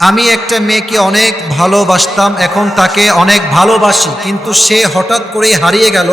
আমি একটা মেয়েকে অনেক ভালোবাসতাম, এখন তাকে অনেক ভালোবাসি, কিন্তু সে হঠাৎ করেই হারিয়ে গেল।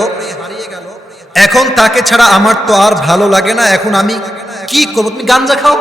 এখন তাকে ছাড়া আমার তো আর ভালো লাগে না, এখন আমি কি করব? তুমি গাঞ্জা খাও।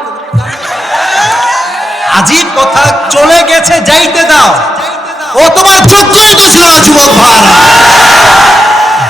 আজীব কথা, চলে গেছে, যাইতে দাও। ও তোমার যোগ্যই তো ছিল না যুবক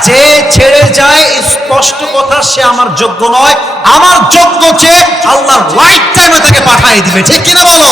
যে ছেড়ে যায়, স্পষ্ট কথা, সে আমার যোগ্য নয়। আমার যোগ্য যে আল্লাহ রাইট টাইমে তাকে পাঠিয়ে দিবে, ঠিক কিনা বলো?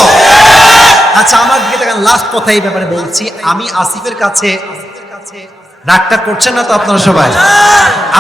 আচ্ছা আমার দিকে দেখেন লাস্ট কথা এই ব্যাপারে বলছি। আমি আসিফের কাছে ডাক্তার করছেন না তো আপনারা সবাই?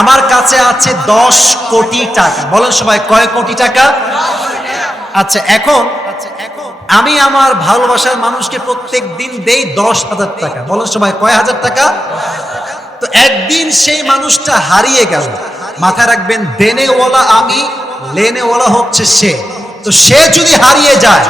আমার কাছে আছে দশ কোটি টাকা। বলেন সবাই, কয় কোটি টাকা? আচ্ছা এখন আমি আমার ভালোবাসার মানুষকে প্রত্যেক দিন দেই দশ হাজার টাকা। বলেন সবাই, কয় হাজার টাকা? তো একদিন সেই মানুষটা হারিয়ে গেল। মাথায় রাখবেন, দেনেওয়ালা আমি, লেনেওয়ালা হচ্ছে সে। তো সে যদি হারিয়ে যায়,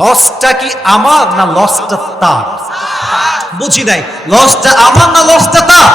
লসটা কি আমার না লসটা তার? বুঝি নাই, লসটা আমার না লসটা তার?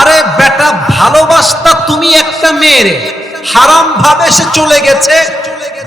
আরে বেটা, ভালোবাসতা তুমি একটা মেয়েরে। হারাম ভাবে সে চলে গেছে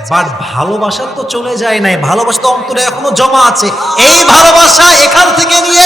বাট ভালোবাসা তো চলে যায় নাই। ভালোবাসা তো অন্তরে এখনও জমা আছে। এই ভালোবাসা এখান থেকে নিয়ে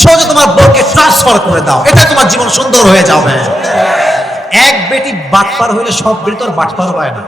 সোজা তোমার বউকে ট্রান্সফার করে দাও। এটা তোমার জীবন সুন্দর হয়ে যাবে। এক বেটি বাটপার হইলে সব বেটি তো বাটপার হয় না।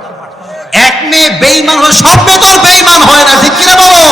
এক মেয়ে বেইমান হলে সব মেয়ে তো বেইমান হয় না। ঠিক কিনা বলো?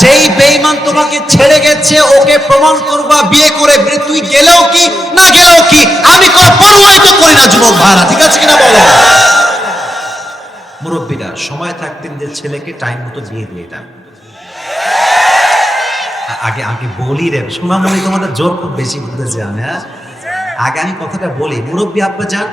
যেই বেইমান তোমাকে ছেড়ে গেছে, ওকে প্রমাণ করবা, বিয়ে করে তুই গেলেও কি, না গেলেও কি? আমি কোনো পরোয়াই তো করি না, যুবক ভাইরা। ঠিক আছে কিনা বলো? মুরব্বীরা, সময় থাকতেন যে ছেলেকে টাইম মতো বিয়ে দিয়ে দেন আগে আগে বলি রে সোনামণি তোমাদের জোর খুব বেশি বুঝতেছে আমি হ্যাঁ? আগে আমি কথাটা বলি, মুরব্বী আব্বা যান,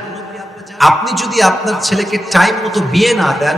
আপনি যদি আপনার ছেলেকে টাইম মতো বিয়ে না দেন,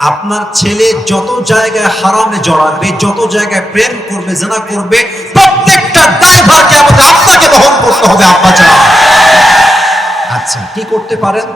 আপনার ছেলে যত জায়গায় হারামে জড়াবে, যত জায়গায় প্রেম করবে, জেনা করবে, প্রত্যেকটা ড্রাইভারকে আমাদের আপনাকে বহন করতে হবে, আব্বা যান। আচ্ছা কি করতে পারেন?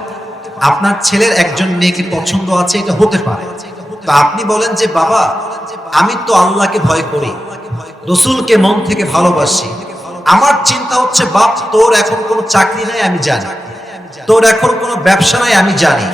আপনার ছেলের একজন মেয়েকে পছন্দ আছে? এটা হতে পারে। তো আপনি বলেন যে, বাবা, আমি তো আল্লাহকে ভয় করি, রসুলকে মন থেকে ভালোবাসি। আমার চিন্তা হচ্ছে, বাপ, তোর এখন কোনো চাকরি নাই, আমি জানি। তোর এখন কোনো ব্যবসা নাই, আমি জানি।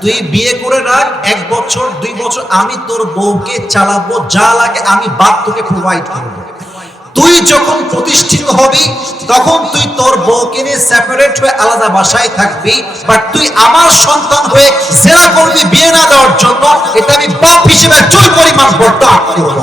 তুই বিয়ে করে রাখ, এক বছর, দুই বছর আমি তোর বউকে চালাবো, যা লাগে আমি বাপ তোকে প্রোভাইড করব। তুই যখন প্রতিষ্ঠিত হবি, তখন তুই তোর বউকে নিয়ে সেপারেট হয়ে আলাদা বাসায় থাকবি বাট তুই আমার সন্তান হয়ে জেরা করবি বিয়ে না দেওয়ার জন্য, এটা আমি বাপ হিসেবে চুল পরিমাণ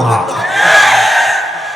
না।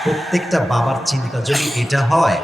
প্রত্যেকটা বাবার চিন্তা যদি এটা হয়,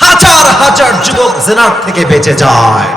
হাজার হাজার যুবক জেনার থেকে বেঁচে যায়।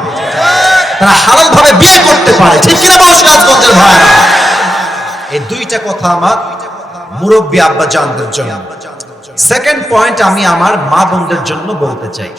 তারা হালাল ভাবে বিয়ে করতে পারে, ঠিক কিনা বলো সিরাজগঞ্জের ভাইরা এই দুইটা কথা আমার মুরব্বী আব্বা জানদের জন্য। সেকেন্ড পয়েন্ট আমি আমার মা বোনদের জন্য বলতে চাই।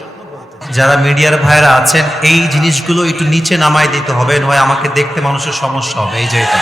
যারা মিডিয়ার ভাইরা আছেন, এই জিনিসগুলো একটু নিচে নামাই দিতে হবে, নয় আমাকে দেখতে মানুষের সমস্যা হবে, এই যে এটা।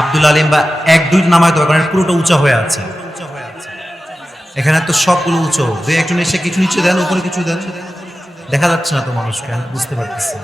আব্দুল আলিম বা এক দুই নামায় দেওয়া, কারণ পুরোটা উঁচা হয়ে আছে। এখানে তো সবগুলো উঁচু। দুই একজন এসে কিছু নিচে দেন, উপরে কিছু দেন। দেখা যাচ্ছে না তো মানুষকে, আমি বুঝতে পারতেছি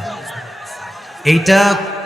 এইটা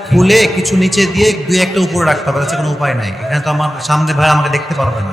খুলে কিছু নিচে দিয়ে দুই একটা উপরে রাখতে হবে কোনো উপায় নাই। এখানে তো আমার সামনে ভাই আমাকে দেখতে পারবে না।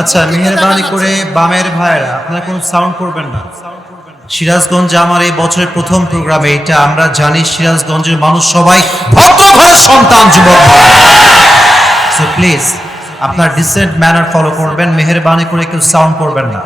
আচ্ছা মেহরবানি করে বামের ভাইরা আপনারা কোনো সাউন্ড করবেন না। সিরাজগঞ্জ আমার এই বছরের প্রথম প্রোগ্রামে এটা আমরা জানি সিরাজগঞ্জের মানুষ সবাই ভদ্র সন্তান, যুবক সো প্লিজ আপনার ডিসেন্ট ম্যানার ফলো করবেন, মেহরবানি করে কেউ সাউন্ড করবেন না।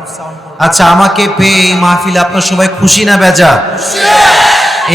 আচ্ছা আমাকে পেয়ে এই মাহফিলে আপনার সবাই খুশি না বেজা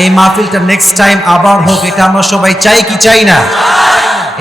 এই মাহফিলটা নেক্সট টাইম আবার হোক, এটা আমরা সবাই চাই কি চাই না?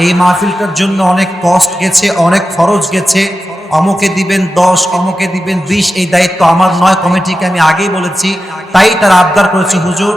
এই মাহফিলটার জন্য অনেক কষ্ট গেছে, অনেক খরচ গেছে। অমুকে দিবেন দশ, অমুকে দিবেন বিশ, এই দায়িত্ব আমার নয়, কমিটিকে আমি আগেই বলেছি। তাই তারা আবদার করেছে, হুজুর,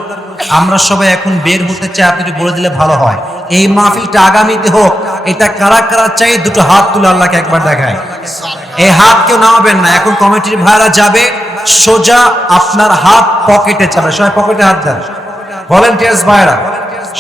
আমরা সবাই এখন বের হতে চাই, আপনি বলে দিলে ভালো হয়। এই মাহফিলটা আগামীতে হোক, এটা কারা কারা চাই, দুটো হাত তুলে আল্লাহকে একবার দেখায়। এই হাত কেউ নামাবেন না, এখন কমিটির ভাইরা যাবে, সোজা আপনার হাত পকেটে যাবে সবাই পকেটে হাত দেন। ভলেন্টিয়ার্স ভাইরা,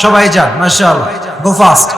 সবাই যান, মাশাআল্লাহ। গো ফাস্ট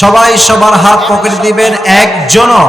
সবাই সবার হাত পকেটে দিবেন, একজনও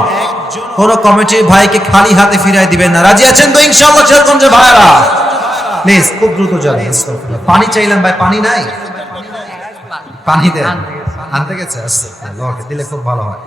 কোন কমিটির ভাইকে খালি হাতে ফিরাই দিবেন না রাজি আছেন তো ইনশাআল্লাহ শেরগঞ্জের ভাইরা প্লিজ খুব দ্রুত যান পানি চাইলাম ভাই পানি নাই পানি দেন আনতে গেছে আচ্ছা ওকে দিলে খুব ভালো হয়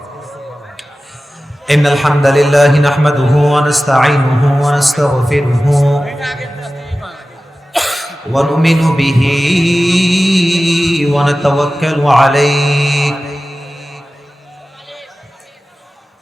إن الحمد لله نحمده ونستعينه ونستغفره ونؤمن به ونتوكل عليه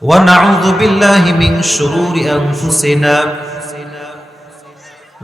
ونعوذ بالله من شرور أنفسنا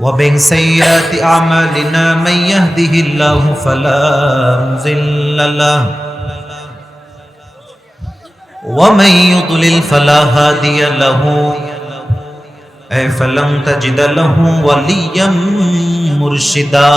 ومن سيئات أعمالنا من يهده الله فلا مضل له ومن يضلل فلا هادي له أي فلن تجد له وليا مرشدا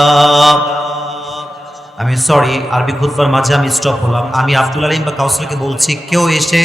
আমি সরি আরবি খুতবার মাঝে আমি স্টপ হলাম। আমি আব্দুল আলিম বা কাউসারকে বলছি, কেউ এসে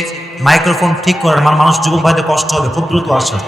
মাইক্রোফোন ঠিক করেন আমার মানুষ যুবক ভাইদের কষ্ট হবে, খুব দ্রুত আসেন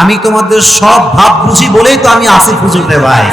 আমি তোমাদের সব ভাব বুঝি বলেই তো আমি আসি পুজোতে ভাই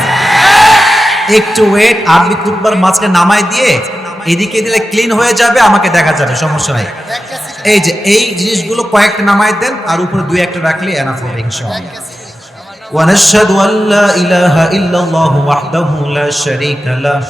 একটু ওয়েট আরবি খুতবার মাঝখানে নামাই দিয়ে, এদিকে দিলে ক্লিন হয়ে যাবে, আমাকে দেখা যাবে, সমস্যা নাই। এই যে, এই জিনিসগুলো কয়েকটা নামাই দেন, আর উপরে দুই একটা রাখলে এনাফ হবে, ইনশাআল্লাহ। ونشهد أن لا إله إلا الله وحده لا شريك له.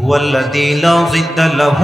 هو الذي لا ضد له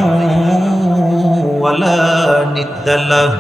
ولا ند له.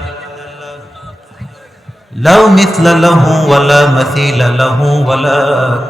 لا مثل له ولا مثيل له ولا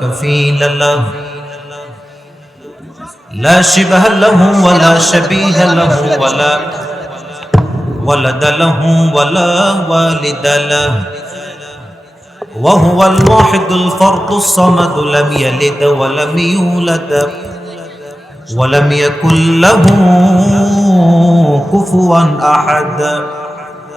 كفيل له. لا شبه له ولا شبيه له ولا ولد له ولا والد له. وهو الواحد الفرد الصمد لم يلد ولم يولد ولم يكن له كفوا أحد.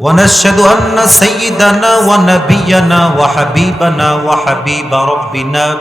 ونشهد أن سيدنا ونبينا وحبيبنا وحبيب ربنا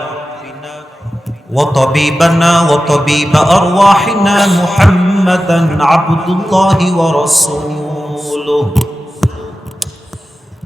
وطبيبنا وطبيب أرواحنا محمدا عبد الله ورسوله.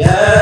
Yeah.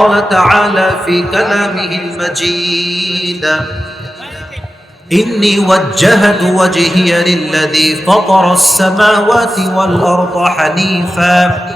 وقال تعالى في كلامه المجيد. إني وجهت وجهي للذي فطر السماوات والأرض حنيفا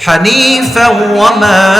حنيفا وما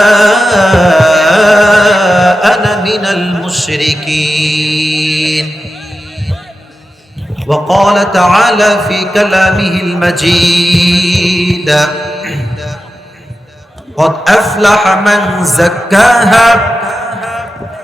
أنا من المشركين. وقال تعالى في كلامه المجيد قد أفلح من زكاها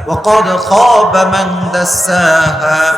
وقد خاب من دساها.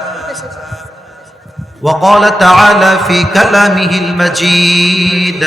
وقال تعالى في كلامه المجيد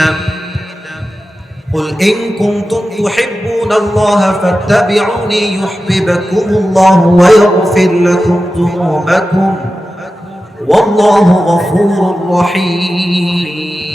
قل إن كنتم تحبون الله فاتبعوني يحببكم الله ويغفر لكم ذنوبكم. والله غفور رحيم.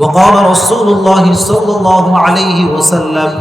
وقال رسول الله صلى الله عليه وسلم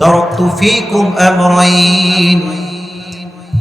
تركت فيكم أمرين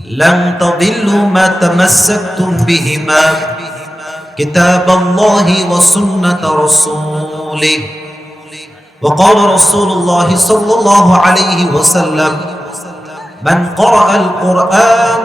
لن تضلوا ما تمسكتم بهما كتاب الله وسنة رسوله. وقال رسول الله صلى الله عليه وسلم من قرأ القرآن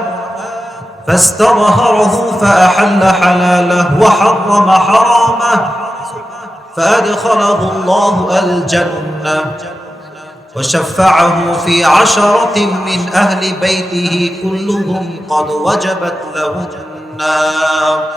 فاستظهره فأحل حلاله وحرم حرامه فأدخله الله الجنة وشفعه في عشرة من أهل بيته كلهم قد وجبت لهم النار.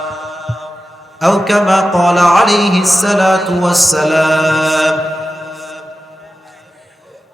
أو كما قال عليه الصلاة والسلام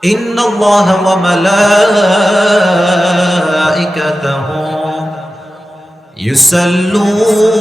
إن الله وملائكته يصلون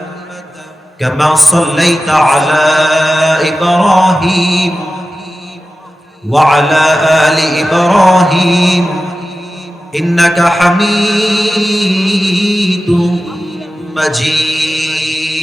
كما صليت على إبراهيم وعلى آل إبراهيم إنك حميد مجيد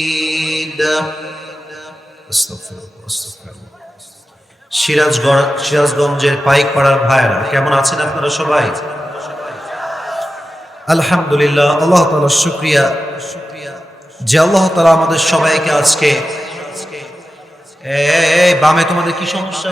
أستغفر الله أستغفر الله সিরাজগঞ্জ সিরাজগঞ্জের পাইকপাড়ার ভাইয়েরা কেমন আছেন আপনারা সবাই আলহামদুলিল্লাহ আল্লাহ তাআলার শুকরিয়া যে আল্লাহ তাআলা আমাদের সবাইকে আজকে বামে তোমাদের কি সমস্যা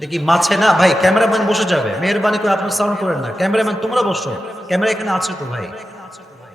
দেখি মাছে না, ভাই, ক্যামেরাম্যান বসে যাবে। মেহরবানি করে আপনার সাউন্ড করেন না। ক্যামেরাম্যান, তোমরা বসো। ক্যামেরা এখানে আছে তো ভাই।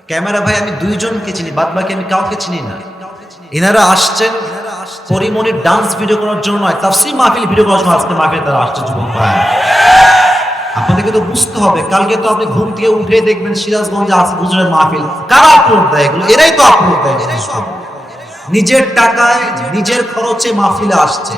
ক্যামেরা ভাই, আমি দুইজনকে চিনি বাদ বাকি আমি কাউকে চিনি না। এনারা আসছেন পরিমণির ডান্স ভিডিও করার জন্য নয়, তাফসির মাহফিল ভিডিও করার জন্য আজকে মাহফিল তারা আসছে যুবক ভাই। আপনাদেরকে তো বুঝতে হবে, কালকে তো আপনি ঘুম থেকে উঠে দেখবেন সিরাজগঞ্জে আছে গুজরের মাহফিল। কারা আপলোড দেয় এগুলো? এরাই তো আপলোড দেয়। নিজের টাকায়, নিজের খরচে মাহফিলে আসছে।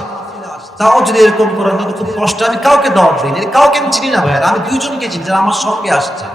তাও যদি এরকম করেন, তাহলে খুব কষ্ট। আমি কাউকে দাওয়াত দিই না। কাউকে আমি চিনি না ভাই আমি দুইজনকে চিনি, যারা আমার সঙ্গে আসছে।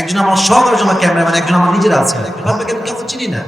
একজন আমার সঙ্গ একজন আমার ক্যামেরাম্যান, একজন আমার নিজের আছে। ভাববে আমি কাউকে চিনি না।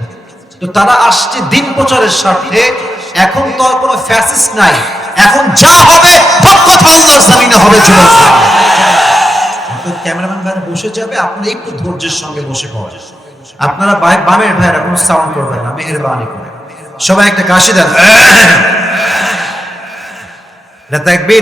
তো তারা আসছে দিন প্রচারের স্বার্থে। এখন তো আর কোনো ফ্যাসিস নাই। এখন যা হবে সব কথা আল্লাহর হবে ক্যামেরাম্যান ভাইরা বসে যাবে একটু ধৈর্যের সঙ্গে বসে পড়েন আপনারা বামের সাউন্ড করবেন না করে। সবাই একটা কাশি দেন।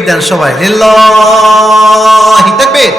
দেন সবাই। লিল্লাহি তাকবীর।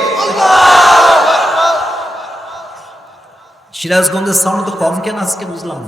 সিরাজগঞ্জের সাউন্ড তো কম কেন আজকে বুঝলাম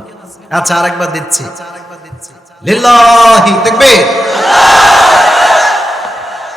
আচ্ছা আরেকবার দিচ্ছি।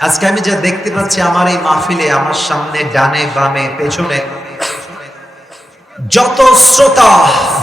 আজকে আমি যা দেখতে পাচ্ছি আমার এই মাহফিলে, আমার সামনে, ডানে, বামে, পেছনে, যত শ্রোতা,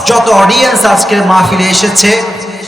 যত অডিয়েন্স আজকের মাহফিলে এসেছে,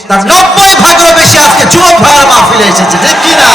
তার নব্বই ভাগেরও বেশি আজকে যুবক ভাইয়ের মাহফিলে এসেছে, ঠিক কি না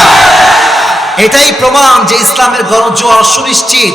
এটাই প্রমাণ যে ইসলামের গণজোয়ার সুনিশ্চিত,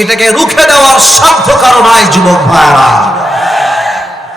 এটাকে রুখে দেওয়ার সাধ্য কারণ যুবক ভাইরা।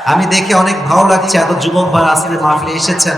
আমি দেখে অনেক ভালো লাগছে এত যুবক ভাইরা আজকে মাহফিলে এসেছেন।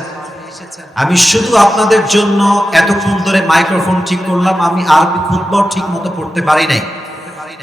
আমি শুধু আপনাদের জন্য এতক্ষণ ধরে মাইক্রোফোন ঠিক করলাম, আমি আরবি খুতবাও ঠিক মতো পড়তে পারি নাই।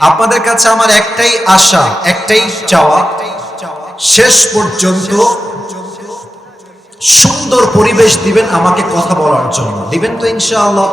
আপনাদের কাছে আমার একটাই আশা, একটাই চাওয়া, শেষ পর্যন্ত সুন্দর পরিবেশ দিবেন আমাকে কথা বলার জন্য। দিবেন তো ইনশাআল্লাহ।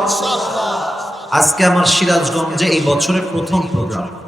আজকে আমার সিরাজগঞ্জে এই বছরের প্রথম প্রোগ্রাম।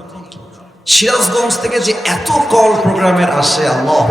সিরাজগঞ্জ থেকে যে এত কল প্রোগ্রামের আসে আল্লাহ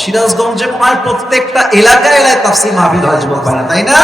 সিরাজগঞ্জে প্রায় প্রত্যেকটা এলাকায় এলাকায় তাফসির মাহফিল হয় যুবক ভাইরা, তাই না?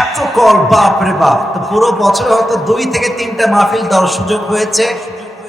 এত কল বাপ রে বাপ। তো পুরো বছরে হয়তো দুই থেকে তিনটা মাহফিল দেওয়ার সুযোগ হয়েছে।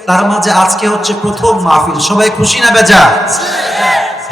তার মাঝে আজকে হচ্ছে প্রথম মাহফিল। সবাই খুশি না বেজা?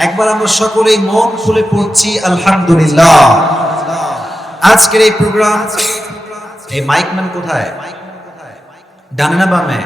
একবার আমরা সকলেই মন খুলে পড়ছি আলহামদুলিল্লাহ। আজকের এই প্রোগ্রাম এই মাইকম্যান কোথায়? ডানে না বামে?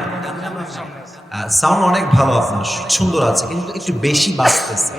সাউন্ড অনেক ভালো আপনার সুন্দর আছে কিন্তু একটু বেশি বাজতেছে।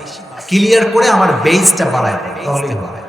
ক্লিয়ার করে আমার বেসটা বাড়ায় তাহলেই হবে।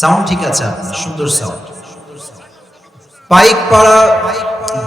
সাউন্ড ঠিক আছে আপনার সুন্দর সাউন্ড পাইকপাড়া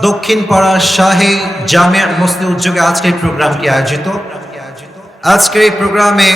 দক্ষিণ পাড়া শাহে জামিয়া মসজিদ উদ্যোগে আজকের প্রোগ্রামটি আয়োজিত? আজকের এই প্রোগ্রামে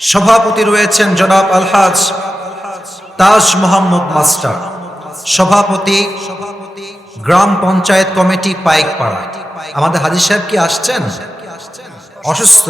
সভাপতি রয়েছেন জনাব আলহাজ তাজ মোহাম্মদ মাস্টার। সভাপতি গ্রাম পঞ্চায়েত কমিটি পাইকপাড়া। আমাদের হাজির সাহেব কি আসছেন? অসুস্থ।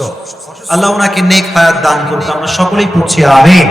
আল্লাহ ওনাকে নেক হায়াত দান করতে আমরা সকলেই পড়ছি, আমিন।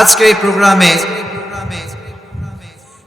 আজকে এই প্রোগ্রামে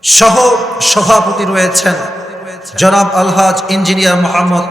সহ সভাপতি রয়েছেন জনাব আলহাজ ইঞ্জিনিয়ার মোহাম্মদ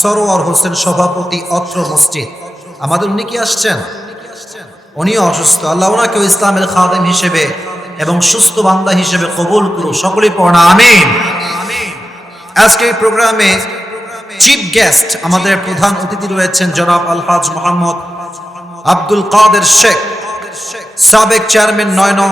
সরোয়ার হোসেন সভাপতি অত্র মসজিদ। আমাদের উনি কি আসছেন? উনিও অসুস্থ। আল্লাহ ওনাকেও ইসলামের খাদেম হিসেবে এবং সুস্থ বান্দা হিসেবে কবুল করু। সকলেই পড়া আমিন। আজকে প্রোগ্রামে চিফ গেস্ট আমাদের প্রধান অতিথি রয়েছেন জনাব আলহাজ মোহাম্মদ আব্দুল কাদের শেখ সাবেক চেয়ারম্যান নয় নং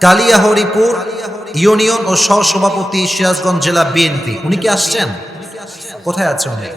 কালিয়াহরিপুর ইউনিয়ন ও সহসভাপতি সিরাজগঞ্জ জেলা বিএনপি উনি কি আসছেন? কোথায় আছে উনি?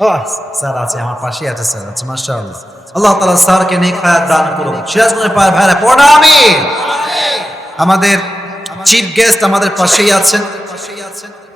ও স্যার আছে আমার পাশে আছে স্যার। আছে মাশাআল্লাহ। আল্লাহ তালা স্যারকে নেক হায়াত দান করুন সিরাজগঞ্জের পায় ভাইরা, পড়া আমি আমাদের চিফ গেস্ট আমাদের পাশেই আছেন।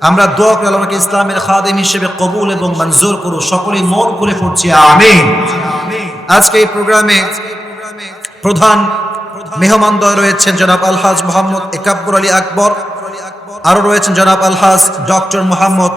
আমরা দোয়া করি আল্লাহকে ইসলামের খাদেম হিসেবে কবুল এবং মঞ্জুর করুন সকলেই মন করে পড়ছি, আমিন। আজকে এই প্রোগ্রামে প্রধান মেহমানদয় রয়েছেন জনাব আলহাজ মোহাম্মদ একাব্বর আলী আকবর। আরও রয়েছেন জনাব আলহাজ ডক্টর মোহাম্মদ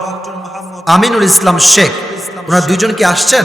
আমিনুল ইসলাম শেখ। ওনারা দুইজন কি আসছেন?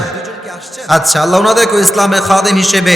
আচ্ছা আল্লাহ ওনাদেরকে ইসলামের খাদেম হিসেবে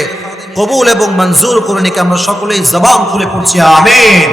কবুল এবং মঞ্জুর করে নিকে, আমরা সকলেই জবান খুলে পড়ছি, আমিন।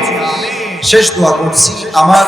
শেষ দোয়া করছি। আমার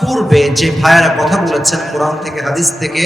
পূর্বে যে ভাইয়েরা কথা বলেছেন, কোরআন থেকে, হাদিস থেকে,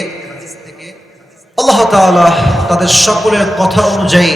আল্লাহ তাআলা তাদের সকলের কথা অনুযায়ী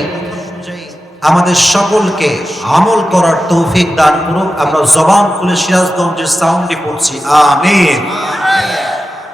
আমাদের সকলকে আমল করার তৌফিক দান করুক। আমরা জবান খুলে সিরাজগঞ্জের সাউন্ডে পড়ছি, আমিন।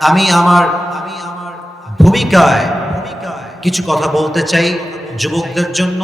আমি আমার আমি আমার ভূমিকায় কিছু কথা বলতে চাই যুবকদের জন্য,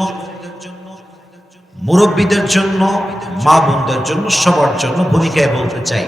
মুরব্বীদের জন্য, মা বোনদের জন্য, সবার জন্য ভূমিকায় বলতে চাই।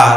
আর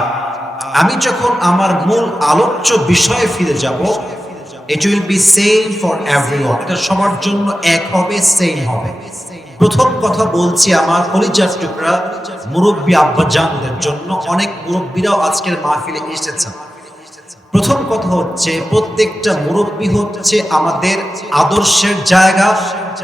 আমি যখন আমার মূল আলোচ্য বিষয়ে ফিরে যাব it will be same for everyone এটা সবার জন্য এক হবে সেম হবে। প্রথম কথা বলছি আমার কলিজার টুকরা মুরব্বী আব্বাজানদের জন্য। অনেক মুরব্বীরাও আজকের মাহফিলে এসেছেন। প্রথম কথা হচ্ছে, প্রত্যেকটা মুরব্বী হচ্ছে আমাদের আদর্শের জায়গা,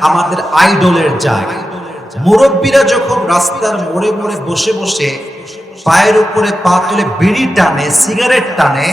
আমাদের আইডলের জায়গা। মুরব্বীরা যখন রাস্তার মোড়ে মোড়ে বসে বসে পায়ের উপরে পা তুলে বিড়ি টানে, সিগারেট টানে,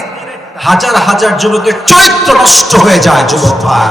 হাজার হাজার যুবকের চরিত্র নষ্ট হয়ে যায়, যুবক ভাই।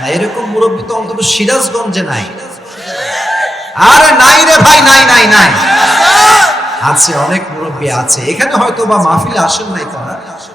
না, এরকম মুরব্বী তো অন্তত সিরাজগঞ্জে নাই। আরে নাই রে ভাই, নাই নাই নাই। আছে, অনেক মুরব্বী আছে। এখানে হয়তো বা মাহফিলে আসেন নাই তারা।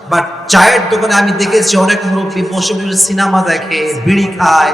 বাট চায়ের দোকানে আমি দেখেছি অনেক মুরব্বী বসে বসে সিনেমা দেখে, বিড়ি খায়।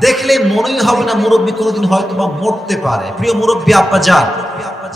দেখলে মনেই হবে না মুরব্বী কোনোদিন হয়তো বা মরতে পারে। প্রিয় মুরব্বী আব্বা যান।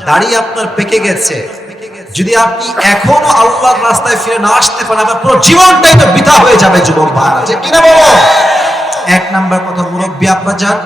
দাড়ি আপনার পেকে গেছে। যদি আপনি এখনও আল্লাহর রাস্তায় ফিরে না আসতে পারেন, আপনার পুরো জীবনটাই তো বৃথা হয়ে যাবে, যুবক যে কিনা বলো? এক নাম্বার কথা, মুরব্বী আব্বা যান।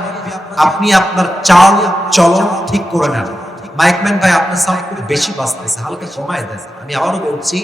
আপনি আপনার চাল, চলন ঠিক করে নেন। মাইকম্যান ভাই, আপনার সাউন্ড খুব বেশি বাজতেছে। হালকা কমায় দেন। আমি আবারও বলছি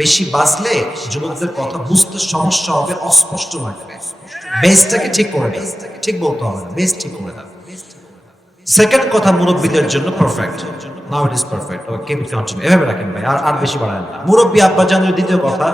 বেশি বাজলে যুবকদের কথা বুঝতে সমস্যা হবে, অস্পষ্ট লাগবে বেসটাকে ঠিক করে দেন ঠিক বলতে হবে বেস ঠিক করে দেন সেকেন্ড কথা মুরব্বীদের জন্য perfect now it is perfect okay keep continue এভাবে রাখেন ভাই, আর আর বেশি বাড়ায় না। মুরব্বী আব্বা জানের দ্বিতীয় কথা,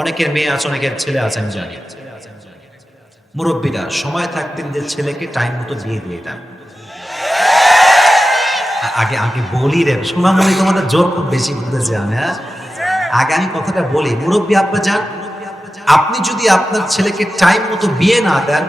অনেকের মেয়ে আছে, অনেকের ছেলে আছে, আমি জানি। মুরব্বীরা, সময় থাকতেন যে ছেলেকে টাইম মতো বিয়ে দিয়ে দেন। আগে আগে বলি রে, সোনামণি তোমাদের জোর খুব বেশি বুঝতেছে আমি হ্যাঁ? আগে আমি কথাটা বলি, মুরব্বী আব্বা যান আপনি যদি আপনার ছেলেকে টাইম মতো বিয়ে না দেন,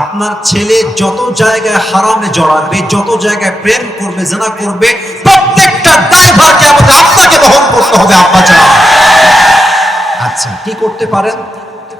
আপনার ছেলে যত জায়গায় হারামে জড়াবে, যত জায়গায় প্রেম করবে, জানা করবে, প্রত্যেকটা দায়ভার কেমন আপনাকে বহন করতে হবে আব্বা যান আচ্ছা কি করতে পারেন?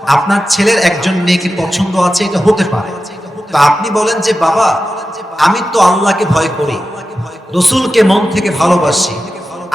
আপনার ছেলের একজন মেয়েকে পছন্দ আছে, এটা হতে পারে। তো আপনি বলেন যে, বাবা, আমি তো আল্লাহকে ভয় করি। রসুলকে মন থেকে ভালোবাসি।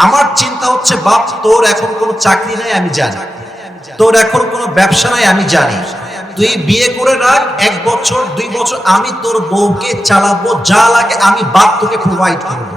আমার চিন্তা হচ্ছে, বাপ, তোর এখন কোনো চাকরি নাই, আমি জানি। তোর এখন কোনো ব্যবসা নাই, আমি জানি। তুই বিয়ে করে রাখ, এক বছর, দুই বছর, আমি তোর বউকে চালাবো, যা লাগে আমি বাপ তোকে প্রোভাইড করব।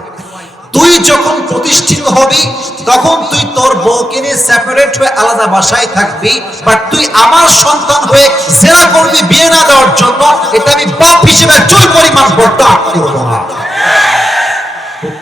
তুই যখন প্রতিষ্ঠিত হবি, তখন তুই তোর বউকে নিয়ে সেপারেট হয়ে আলাদা বাসায় থাকবি বাট তুই আমার সন্তান হয়ে জেরা করবি বিয়ে না দেওয়ার জন্য, এটা আমি বাপ হিসেবে চুল পরিমাণ বরদাস্ত করব না।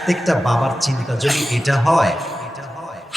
প্রত্যেকটা বাবার চিন্তা যদি এটা হয়,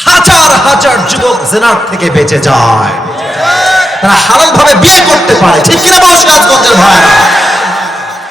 হাজার হাজার যুবক জেনার থেকে বেঁচে যায়। তারা হালাল ভাবে বিয়ে করতে পারে, ঠিক কিনা বলো সিরাজগঞ্জের ভাইরা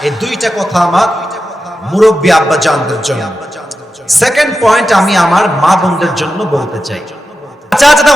এই দুইটা কথা আমার মুরব্বী আব্বা জানদের জন্য। সেকেন্ড পয়েন্ট আমি আমার মা বোনদের জন্য বলতে চাই। আচ্ছা আচ্ছা।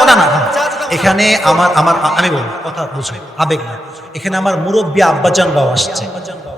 এখানে আমার আমার, আমি বলব, কথা বুঝো, আবেগ না। এখানে আমার মুরব্বী আব্বাজানরাও আসছে।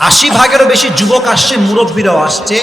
আশি ভাগেরও বেশি যুবক আসছে, মুরব্বীরাও আসছে।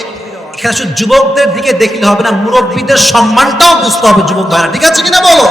শুধু যুবকদের দিকে দেখলে হবে না, মুরব্বীদের সম্মানটাও বুঝতে হবে যুবক ভাইরা, ঠিক আছে কিনা বলো?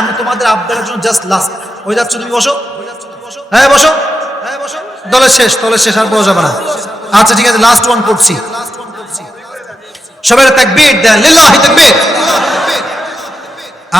আমি তোমাদের আব্দারের জন্য জাস্ট লাস্ট হয়ে যাচ্ছ, তুমি বসো। হ্যাঁ বসো। হ্যাঁ বসো দলের শেষ দলের শেষ, আর বলা যাবে না। আচ্ছা ঠিক আছে লাস্ট ওয়ান করছি। সবাই তাকবীর দেন, লিল্লাহি তাকবীর।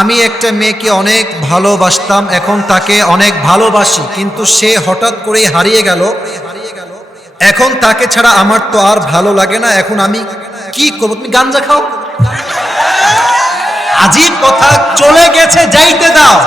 আমি একটা মেয়েকে অনেক ভালোবাসতাম, এখন তাকে অনেক ভালোবাসি, কিন্তু সে হঠাৎ করেই হারিয়ে গেল। এখন তাকে ছাড়া আমার তো আর ভালো লাগে না, এখন আমি কি করব? তুমি গাঞ্জা খাও? আজীব কথা, চলে গেছে, যাইতে দাও।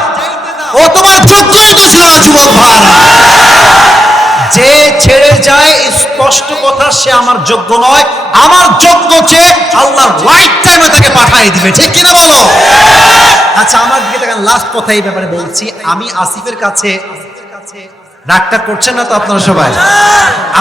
ও তোমার যোগ্যই তো ছিল না যুবক ভাইরা যে ছেড়ে যায়, স্পষ্ট কথা, সে আমার যোগ্য নয়। আমার যোগ্য যে আল্লাহ রাইট টাইমে তাকে পাঠিয়ে দিবে, ঠিক কিনা বলো? আচ্ছা আমার দিকে দেখেন লাস্ট কথা এই ব্যাপারে বলছি। আমি আসিফের কাছে আসিফের কাছে ডাক্তার করছেন না তো আপনারা সবাই?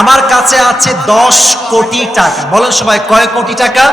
আমার কাছে আছে দশ কোটি টাকা। বলেন সবাই, কয় কোটি টাকা?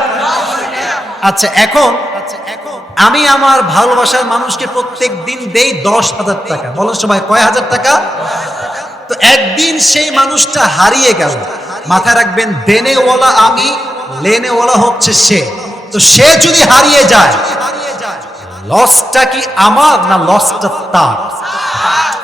আচ্ছা এখন আমি আমার ভালোবাসার মানুষকে প্রত্যেক দিন দেই দশ হাজার টাকা। বলেন সবাই, কয় হাজার টাকা? তো একদিন সেই মানুষটা হারিয়ে গেল। মাথায় রাখবেন, দেনেওয়ালা আমি, লেনেওয়ালা হচ্ছে সে। তো সে যদি হারিয়ে যায় লসটা কি আমার না লসটা তার?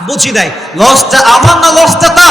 বুঝি নাই। লসটা আমার না লসটা তা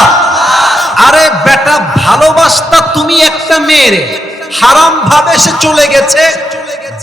আরে বেটা, ভালোবাসতা তুমি একটা মেয়ের। হারাম ভাবে সে চলে গেছে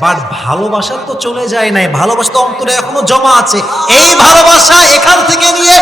বাট ভালোবাসা তো চলে যায় নাই। ভালোবাসা তো অন্তরে এখনও জমা আছে। এই ভালোবাসা এখান থেকে নিয়ে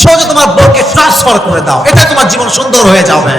সোজা তোমার বউকে ট্রান্সফার করে দাও। এটা তোমার জীবন সুন্দর হয়ে যাবে।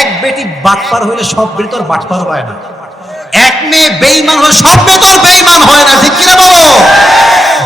এক বেটি বাটপার হইলে সব বেটি তোর বাটপার হয় না। এক মেয়ে বেইমান হলে সব মেয়ে তোর বেইমান হয় না। ঠিক কিনা বলো?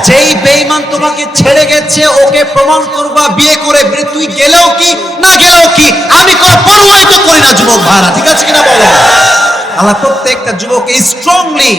যেই বেইমান তোমাকে ছেড়ে গেছে, ওকে প্রমাণ করবা, বিয়ে করে তুই গেলেও কি, না গেলেও কি? আমি কোনো পরোয়াই তো করি না, যুবক ভাড়া ঠিক আছে কিনা বলো? আল্লাহ, প্রত্যেকটা যুবককে স্ট্রংলি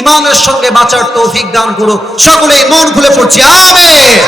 ইমানের সঙ্গে বাঁচার তৌফিক দান করো সকলে মন খুলে পড়ছি, আমিন।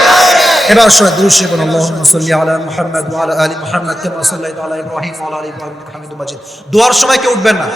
এবার সবাই দুরুশে কোন আল্লাহুম্মা সাল্লি আলা মুহাম্মদ ওয়া আলা আলি মুহাম্মদ, কামা সাল্লাইতা আলা ইব্রাহিম ওয়া আলা আলি ইব্রাহিম হামিদুম মাজিদ। দোয়ার সময় কেউ উঠবেন না,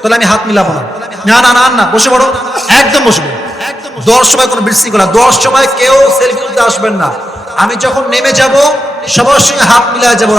তাহলে আমি হাত মিলাবো না। না না না না, বসে পড়ো। একদম বসে পড়ো। দোয়ার সময় কোনো বিশৃঙ্খলা, দশ সময় কেউ সেলফি তুলতে আসবেন না। আমি যখন নেমে যাব, সবার সঙ্গে হাত মিলায় যাব।